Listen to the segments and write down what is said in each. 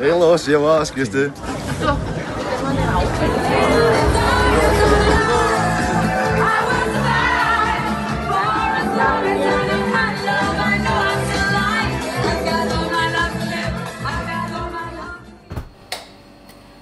Hallo, servus, grüß dich.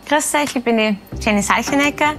Grüß euch, ich bin die Jenny Salchenecker.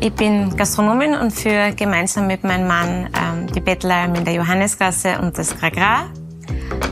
Ich bin Gastronomin und führe gemeinsam mit meinem Mann ähm, die Bettleim in der Johannesgasse und das Gragra.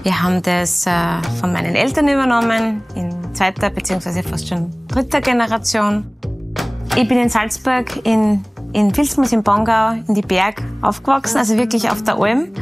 Wir haben das äh, von meinen Eltern übernommen, in zweiter bzw. fast schon dritter Generation. Ich bin in Salzburg in, in Vilsmus im Bongau in die Berg aufgewachsen, also wirklich auf der Alm.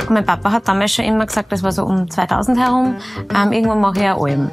Und mein Papa hat damals schon immer gesagt, das war so um 2000 herum, ähm, irgendwann mache ich eine Alm.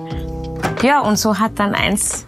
Ja, und so hat dann eins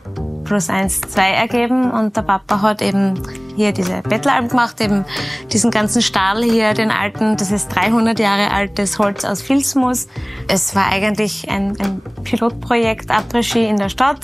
plus eins zwei ergeben und der Papa hat eben hier diese Bettelalm gemacht, eben diesen ganzen Stall hier, den alten, das ist 300 Jahre altes Holz aus Filzmoos. Es war eigentlich ein, ein Pilotprojekt Après-Ski in der Stadt,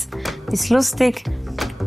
ist lustig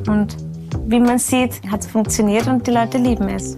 und wie man sieht, hat es funktioniert und die Leute lieben es.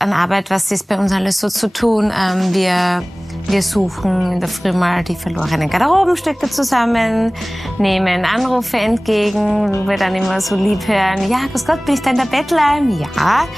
An Arbeit, was ist bei uns alles so zu tun? Ähm, wir, wir suchen in der Früh mal die verlorenen Garderobenstücke zusammen, nehmen Anrufe entgegen, wo wir dann immer so lieb hören, ja, grüß Gott, bin ich da in der Bettleim? Ja. ja.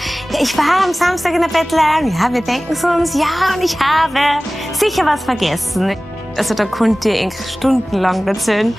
Ich war am Samstag in der Bettleim. Ja, wir denken es uns. Ja, und ich habe sicher was vergessen. Also da konnte ich stundenlang erzählen.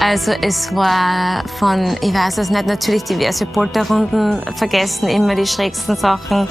Also es war von, ich weiß es nicht, natürlich diverse Polterrunden vergessen, immer die schrägsten Sachen.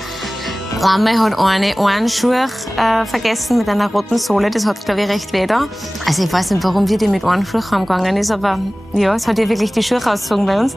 Einmal hat eine einen Schuh äh, vergessen mit einer roten Sohle, das hat glaube ich recht weh da. Also ich weiß nicht, warum wir die mit einem Schuh heimgegangen ist, aber ja, es hat ja wirklich die Schuhe rausgezogen bei uns.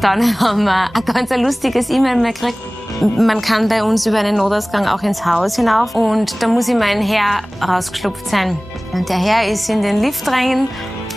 Dann haben wir ein ganz lustiges E-Mail mehr gekriegt. Man kann bei uns über einen Notausgang auch ins Haus hinauf und da muss immer ein Herr rausgeschlupft sein. Und der Herr ist in den Lift rein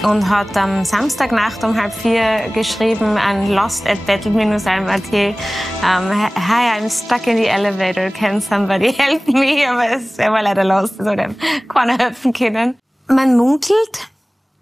und hat am Samstagnacht um halb vier geschrieben an lost at battle-alm.at um, Hi, I'm stuck in the elevator. Can somebody help me? Aber es, er war leider lost, also dem keiner helfen können. Man munkelt,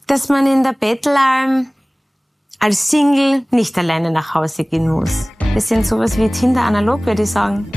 dass man in der Bettelalm als Single nicht alleine nach Hause gehen muss. Das sind sowas wie Tinder analog, würde ich sagen.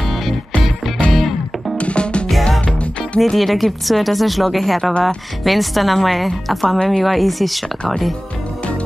Nicht jeder gibt zu, dass er Schlager hört, aber wenn es dann einmal ein paar Mal im Jahr ist, ist es schon Gaudi.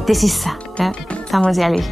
Das ist er, ja, sagen wir uns ehrlich.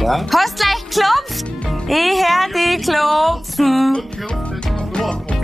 Ja? Hast gleich geklopft? Ich hör die klopfen.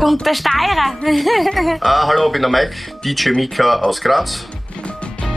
Und der Steirer. Ah, hallo, ich bin der Mike, DJ Mika aus Graz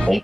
und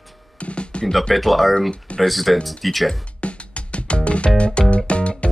in der Battle Alm Resident DJ.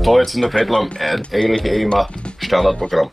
Da jetzt in der Battle Alm eigentlich eh immer Standardprogramm.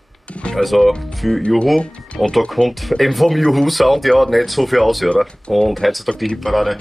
Also viel Juhu und da kommt eben vom Juhu-Sound ja nicht so viel aus, oder? Und heutzutage die Hitparade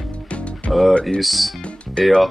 äh, ist eher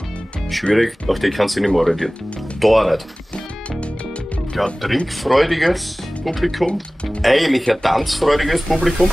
schwierig, nach der kannst du nicht mehr orientieren. Da auch nicht. Ja, trinkfreudiges Publikum, eigentlich ein tanzfreudiges Publikum.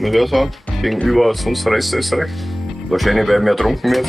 Ich würde sagen, gegenüber sonst Rest Österreich. Wahrscheinlich, weil mehr trunken wird.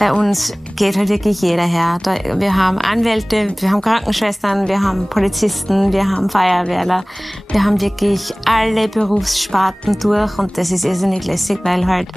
Bei uns geht halt wirklich jeder her. Wir haben Anwälte, wir haben Krankenschwestern, wir haben Polizisten, wir haben Feuerwehrler. Wir haben wirklich alle Berufssparten durch und das ist irrsinnig lässig, weil halt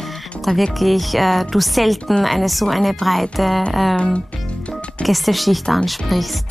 da wirklich äh, du selten eine so eine breite ähm, Gästeschicht ansprichst.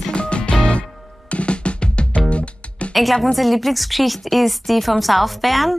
Ich glaube, unsere Lieblingsgeschichte ist die vom Saufbären.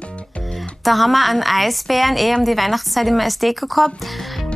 Da haben wir einen Eisbären eh um die Weihnachtszeit immer als Deko gehabt.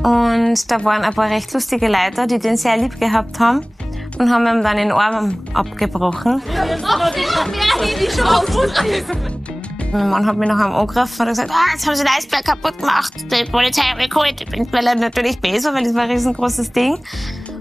Und da waren ein paar recht lustige Leute, die den sehr lieb gehabt haben und haben ihm dann den Arm abgebrochen. Mein Mann hat mich nachher angegriffen und gesagt, ah, jetzt haben sie den Eisbär kaputt gemacht. Die Polizei hat mich geholt. Ich bin weil er natürlich besser, weil das war ein riesengroßes Ding.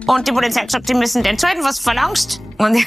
Und die Polizei hat gesagt, sie müssen den zahlen, was du verlangst. Und ich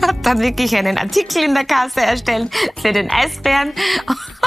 habe dann wirklich einen Artikel in der Kasse erstellt für den Eisbären.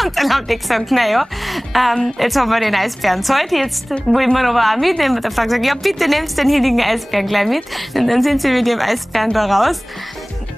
Und dann haben die gesagt, naja, ähm, jetzt haben wir den Eisbären zahlt, jetzt wollen wir aber auch mitnehmen. Und der Frau gesagt, ja bitte nehmt den hiesigen Eisbären gleich mit. Und dann sind sie mit dem Eisbären da raus.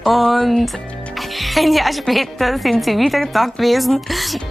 Und ein Jahr später sind sie wieder da gewesen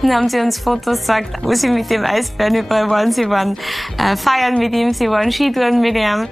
und haben sie uns Fotos gesagt, wo sie mit dem Eisbären überall waren. Sie waren äh, feiern mit ihm, sie waren Skitouren mit ihm.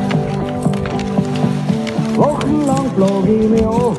Wochenlang flog ich mich an.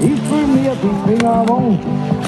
Ich fühl mir die Finger wund.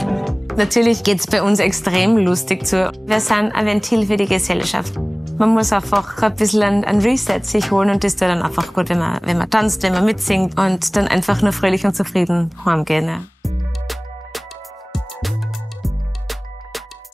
Natürlich geht's bei uns extrem lustig zu. Wir sind ein Ventil für die Gesellschaft. Man muss einfach ein bisschen ein Reset sich holen und das tut dann einfach gut, wenn man, wenn man tanzt, wenn man mitsingt und dann einfach nur fröhlich und zufrieden heimgehen. Ja.